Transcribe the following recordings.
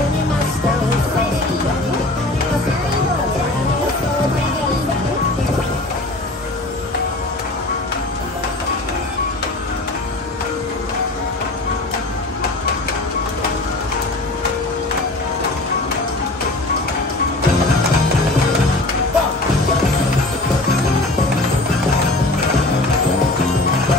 Give my stuff.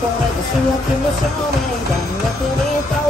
But I wish you up in the show, I don't know